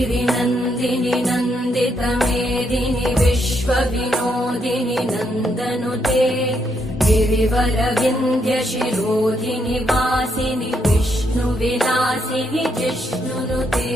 गिरिनन्दिनि नन्दितमेदिनि विश्वविनोदिनि नन्दनुते गिरिवरविन्द्यशिरोधिनि वासिनि विष्णुविलासिनि जिष्णुनुते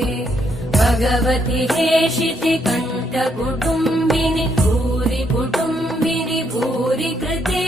भगवति हे शितिकण्ठकुटुम्बिनि भूरि कुटुम्बिनि भूरि कृते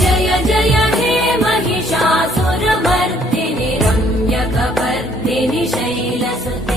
जय जय हे महिषासुरमर्दिनि रम्यकवर्दिनि शैलसुते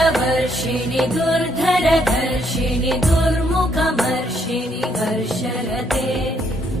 सुरवरवर्षिणि दुर्धरधर्षिणि दुर्मुखमर्षिणि हर्षरते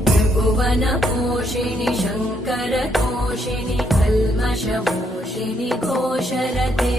त्रिभुवनपोषिणि शङ्करतोषिणि कल्मषमोषिणि घोषरते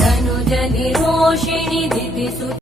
तनुजनिरोषिणि दितिसु